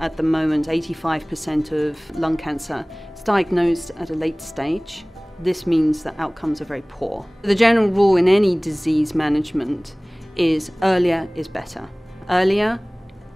At the moment, 85% of lung cancer is diagnosed at a late stage. This means that outcomes are very poor. The general rule in any disease management is earlier is better. Earlier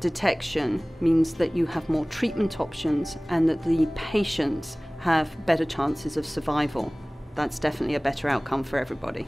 detection means that you have more treatment options and that the patients have better chances of survival. That's definitely a better outcome for everybody.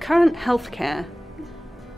Current healthcare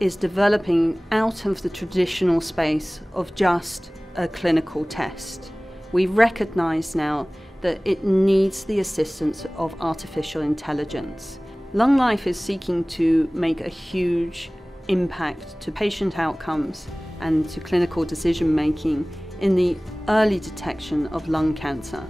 is developing out of the traditional space of just a clinical test. We recognise now that it needs the assistance of artificial intelligence. Lung Life is seeking to make a huge impact to patient outcomes and to clinical decision making in the early detection of lung cancer.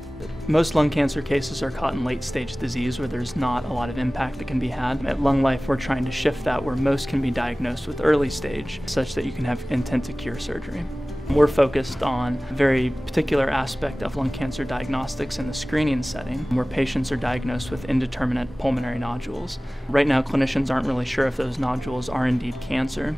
Most lung cancer cases are caught in late stage disease where there's not a lot of impact that can be had. At Lung Life, we're trying to shift that where most can be diagnosed with early stage, such that you can have intent to cure surgery. We're focused on a very particular aspect of lung cancer diagnostics in the screening setting, where patients are diagnosed with indeterminate pulmonary nodules. Right now, clinicians aren't really sure if those nodules are indeed cancer,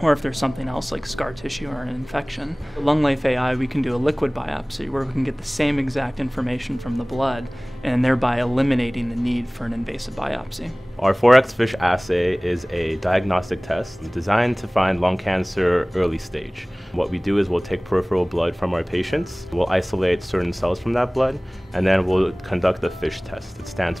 or if there's something else like scar tissue or an infection. With Lung Life AI, we can do a liquid biopsy where we can get the same exact information from the blood and thereby eliminating the need for an invasive biopsy. Our 4X FISH assay is a diagnostic test designed to find lung cancer early stage. What we do is we'll take peripheral blood from our patients, we'll isolate certain cells from that blood, and then we'll conduct the FISH test. It stands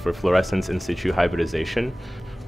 for fluorescence in situ hybridization.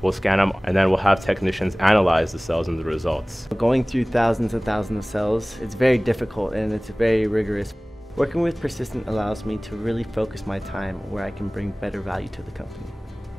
We'll scan them and then we'll have technicians analyze the cells and the results. Going through thousands and thousands of cells, it's very difficult and it's very rigorous. Working with Persistent allows me to really focus my time where I can bring better value to the company.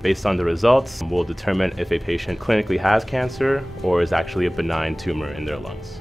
Based on the results, we'll determine if a patient clinically has cancer or is actually a benign tumor in their lungs.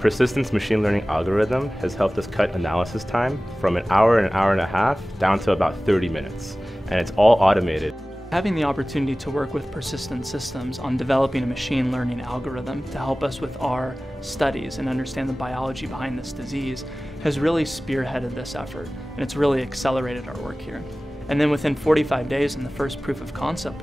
Persistent's machine learning algorithm has helped us cut analysis time from an hour and an hour and a half down to about 30 minutes, and it's all automated. Having the opportunity to work with Persistent Systems on developing a machine learning algorithm to help us with our studies and understand the biology behind this disease has really spearheaded this effort, and it's really accelerated our work here. And then within 45 days in the first proof of concept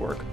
work,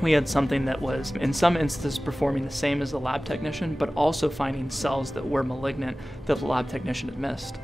we had something that was, in some instances, performing the same as the lab technician, but also finding cells that were malignant that the lab technician had missed.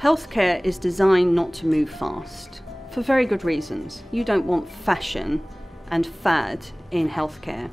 Healthcare is designed not to move fast for very good reasons. You don't want fashion and fad in healthcare.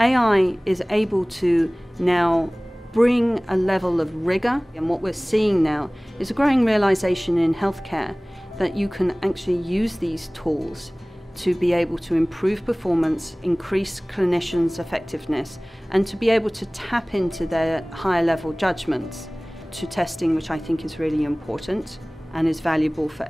AI is able to now bring a level of rigor, and what we're seeing now is a growing realization in healthcare that you can actually use these tools to be able to improve performance, increase clinicians' effectiveness, and to be able to tap into their higher level judgments to testing, which I think is really important and is valuable for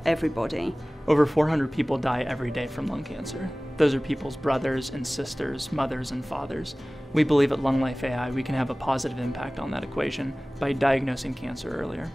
everybody. Over 400 people die every day from lung cancer. Those are people's brothers and sisters, mothers and fathers. We believe at Lung Life AI we can have a positive impact on that equation by diagnosing cancer earlier.